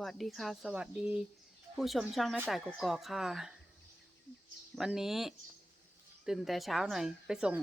วัสดีค่ะ สวัสดี ผู้ชมช่องหน้าต่ายกกอกค่ะ วันนี้ตื่นแต่เช้าหน่อย ไปส่ง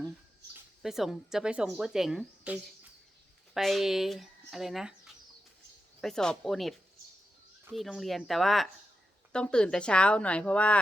ไปส่งจะไปส่งก๋วยเจ๋งไปไปอะไรนะ ไปสอบโอเน็ตที่โรงเรียนแต่ว่าต้องตื่นแต่เช้าหน่อย เพราะว่า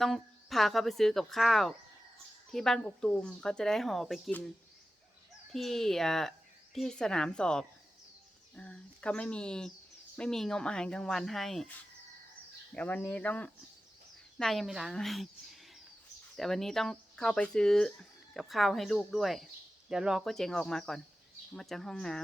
ต้องพาเขาไปซื้อกับข้าว ที่บ้านกกตูมเขาจะได้ห่อไปกิน ที่ที่สนามสอบอเขาไม่มี ไม่มีงบอาหารกลางวันให้ เดี๋ยววันนี้ต้องหน้ายังไม่ล้างเลยแต่วันนี้ต้องเข้าไปซื้อกับข้าวให้ลูกด้วย เดี๋ยวรอก็เจงออกมาก่อน มาจากห้องน้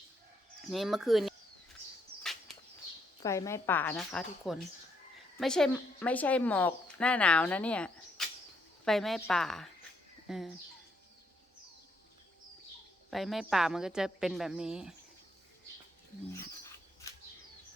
ำนี่เมื่อคืนนี้ไฟไหม้ป่านะคะ ทุกคน ไม่ใช่ไม่ใช่หมอกหน้าหนาวนะเนี่ย ไฟไหม้ป่าอไฟไหม้ป่ามันก็จะเป็นแบบนี้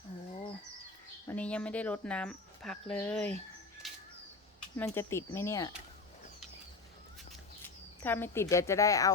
โอ้วันนี้ยังไม่ได้รดน้ำพักเลย มันจะติดไหมเนี่ย ถ้าไม่ติดเดี๋ยวจะได้เอา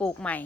ปลูกใหม่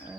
โอ้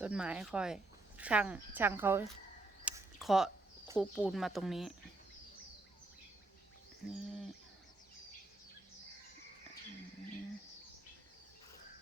ต้นไม้ค่อย ช่างช่างเขาเคาะคูปูนมาตรงนี้นี่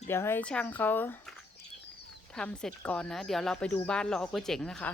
เดี๋ยวให้ช่างเขา ทำเสร็จก่อนนะ เดี๋ยวเราไปดูบ้านรอก๋วยเจ๋งนะคะ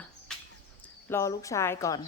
รอลูกชายก่อน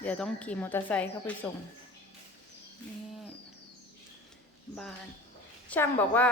เดี๋ยวต้องขี่มอเตอร์ไซค์เข้าไปส่ง นี่บ้าน ช่างบอกว่า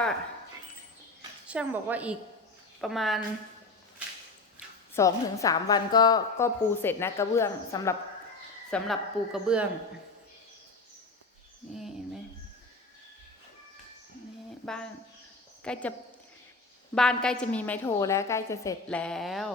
ช่างบอกว่าอีกประมาณสองถึงสามวันก็ก็ปูเสร็จนะกระเบื้องสำหรับสำหรับปูกระเบื้อง นี่เห็นไหมนี่บ้าน ใกล้จะบ้านใกล้จะมีไม้โทแล้วใกล้จะเสร็จแล้ว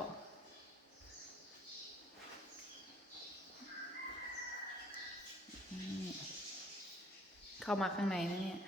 เข้ามาข้างในนะเนี่ย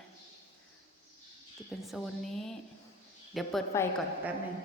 จะเป็นโซนนี้ เดี๋ยวเปิดไฟก่อนแป๊บหนึง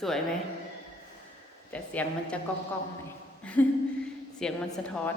สวยไหม แต่เสียงมันจะก้องก้องๆหน่อยเสียงมันสะท้อน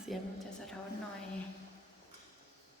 เสียงจะสะท้อนหน่อย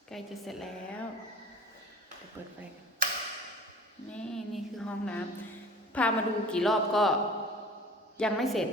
ใกล้จะเสร็จแล้วเดี๋ยวเปิดไฟกันนี่นี่คือห้องน้ำพามาดูกี่รอบก็ยังไม่เสร็จ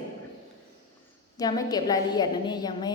ยังไม่เก็บรายละเอียดนะนี่ยังไม่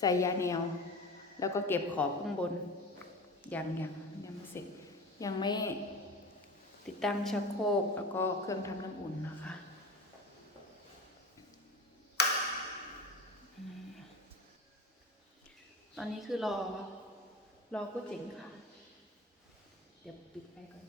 ใส่ยาแนว แล้วก็เก็บขอบข้างบนยังยังยังไม่เสร็จ ยังไม่ติดตั้งชักโครกแล้วก็เครื่องทำน้ำอุ่นนะคะอืมต อนนี้คือรอ รอก๋วยเจ๋งค่ะ เดี๋ยวปิดไปก่อน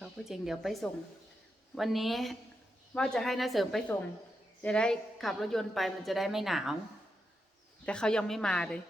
รอก๋วยเจ๋งเดี๋ยวไปส่ง วันนี้ว่าจะให้น้าเสริมไปส่ง จะได้ขับรถยนต์ไปมันจะได้ไม่หนาว แต่เขายังไม่มาเลย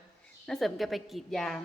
น้าเสริมแกไปกรีดยาง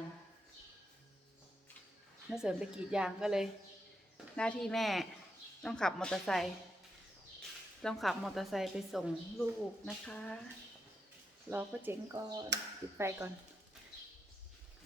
น้าเสริมไปกรีดยางก็เลย หน้าที่แม่ต้องขับมอเตอร์ไซค์ต้องขับมอเตอร์ไซค์ไปส่งลูกนะคะ รอก็เจ๋งก่อนปิดไฟก่อน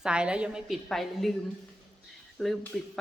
สายแล้วยังไม่ปิดไฟลืม ลืมปิดไฟ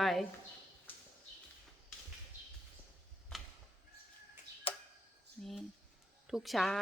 นี่ทุกเช้า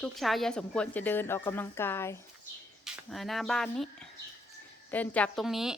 ทุกเช้ายายสมควรจะเดินออกกำลังกาย มาหน้าบ้านนี้ เดินจากตรงนี้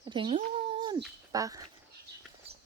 มาถึงนู่นปาก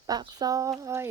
ปากซอย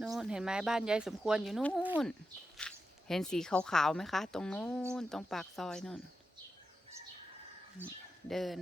นู่นเห็นไหมบ้านยายสมควรอยู่นู่น เห็นสีขาวๆไหมคะ ตรงนู้นตรงปากซอยนู่น เดิน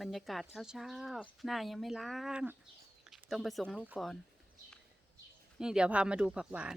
บรรยากาศเช้าๆ หน้ายังไม่ล้าง ต้องไปส่งลูกก่อน นี่เดี๋ยวพามาดูผักหวาน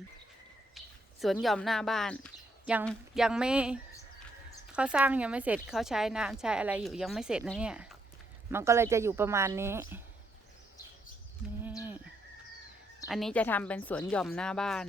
สวนหย่อมหน้าบ้าน ยังยังไม่เขาสร้างยังไม่เสร็จเขาใช้น้ำใช้อะไรอยู่ยังไม่เสร็จนะเนี่ย มันก็เลยจะอยู่ประมาณนี้นี่อันนี้จะทำเป็นสวนหย่อมหน้าบ้าน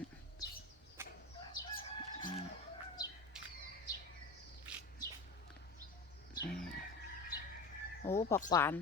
โอ้ผักหวาน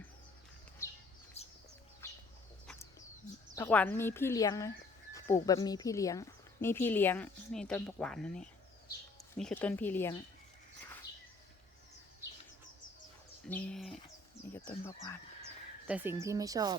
ผักหวานมีพี่เลี้ยงนะปลูกแบบมีพี่เลี้ยง นี่พี่เลี้ยง นี่ต้นผักหวานนะเนี่ยนี่คือต้นพี่เลี้ยง นี่นี่ก็ต้นผักหวาน แต่สิ่งที่ไม่ชอบ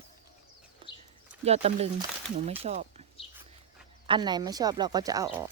ยอดตำลึงหนูไม่ชอบ อันไหนไม่ชอบเราก็จะเอาออก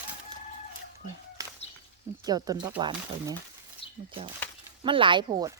มันเกี่ยวต้นผักหวานเขาเนี่ยไม่เกี่ยวมันหลายโพด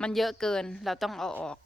มันเยอะเกินเราต้องเอาออก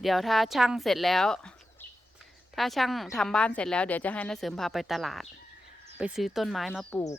เดี๋ยวถ้าช่างเสร็จแล้ว ถ้าช่างทำบ้านเสร็จแล้ว เดี๋ยวจะให้น้าเสริมพาไปตลาด ไปซื้อต้นไม้มาปลูก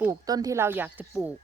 ปลูกต้นที่เราอยากจะปลูก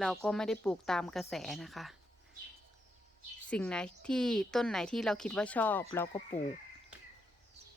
เราก็ไม่ได้ปลูกตามกระแสนะคะ สิ่งไหนที่ต้นไหนที่เราคิดว่าชอบ เราก็ปลูก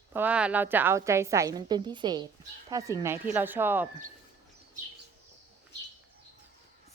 เพราะว่าเราจะเอาใจใส่มันเป็นพิเศษ ถ้าสิ่งไหนที่เราชอบ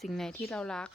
สิ่งไหนที่เรารัก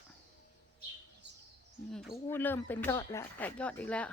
นี่อู้เริ่มเป็นยอดแล้ว แตกยอดอีกแล้ว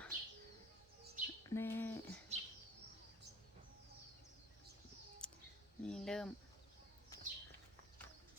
นี่ นี่เริ่ม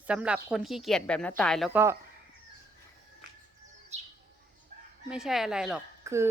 สำหรับคนขี้เกียจแบบน้าตายแล้วก็ ไม่ใช่อะไรหรอก คือ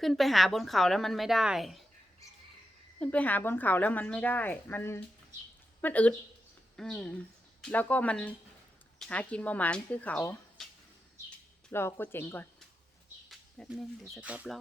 ขึ้นไปหาบนเขาแล้วมันไม่ได้ ขึ้นไปหาบนเขาแล้วมันไม่ได้ มันมันอึด อืม แล้วก็มันหากินประมาณคือเขา รอก็เจ๋งก่อนแป๊บนึงเดี๋ยวสต็อปรอ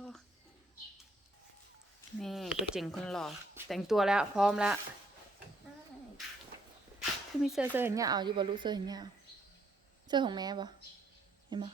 นี่ก็เจ๋งคนหล่อแต่งตัวแล้วพร้อมแล้วที่มีเสื้อเสื้อเห็นเนี่ยเอาอยู่บอลูเสื้อเห็นเนี่ยเอาเสื้อของแม่ปะเห็นปะ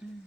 อืม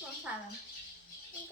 สงสาร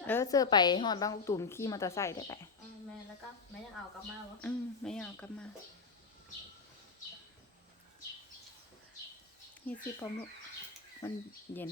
เออเสื้อไปหอดบางกอกตุ่มขี่มอเตอร์ไซค์ได้ไปเออแม่แล้วก็แม่ยังเอากลับมาวะอืมไม่เอากลับมานี่สิพร้อมลูกมันเย็น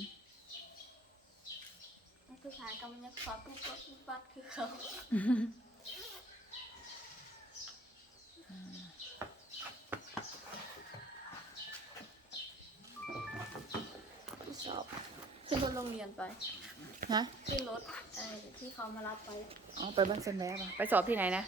ผู้ชายก็มันยังฟาดปุ๊บปั๊บปุ๊บปั๊บคือเขาที่สอบขึ้นรถโรงเรียนไป ฮะขึ้นรถไอ้ที่เขามารับไปอ๋อไปบ้านซันแวะปะไปสอบที่ไหนนะ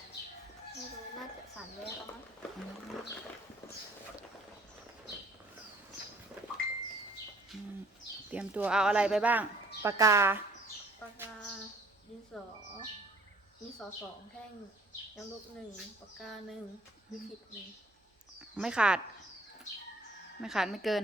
ไม่รู้น่าจะสันแวะแล้วมั้งอืมเตรียมตัวเอาอะไรไปบ้างปากกาปากกาดินสอดินสอสองแท่งน้ำลูกหนึ่งปากกาหนึ่งลิขิตหนึ่งไม่ขาด ไม่ขาดไม่เกิน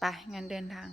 ไปงั้นเดินทาง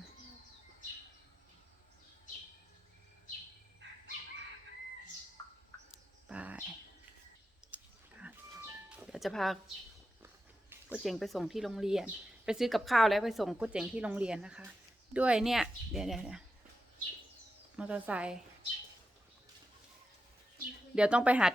ไปเดี๋ยวจะพาก๋วยเจ๋งไปส่งที่โรงเรียน ไปซื้อกับข้าวแล้วไปส่งก๋วยเจ๋งที่โรงเรียนนะคะ ด้วยเนี่ย เดี๋ยวเดี๋ยวมอเตอร์ไซค์เดี๋ยวต้องไปหัด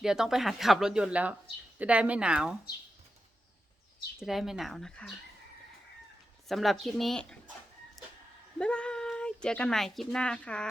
เดี๋ยวต้องไปหัดขับรถยนต์แล้ว จะได้ไม่หนาว จะได้ไม่หนาวนะคะ สำหรับคลิปนี้ บ๊ายบาย เจอกันใหม่คลิปหน้าค่ะ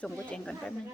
ส่งก๋วยเจงก่อนแป๊บนึง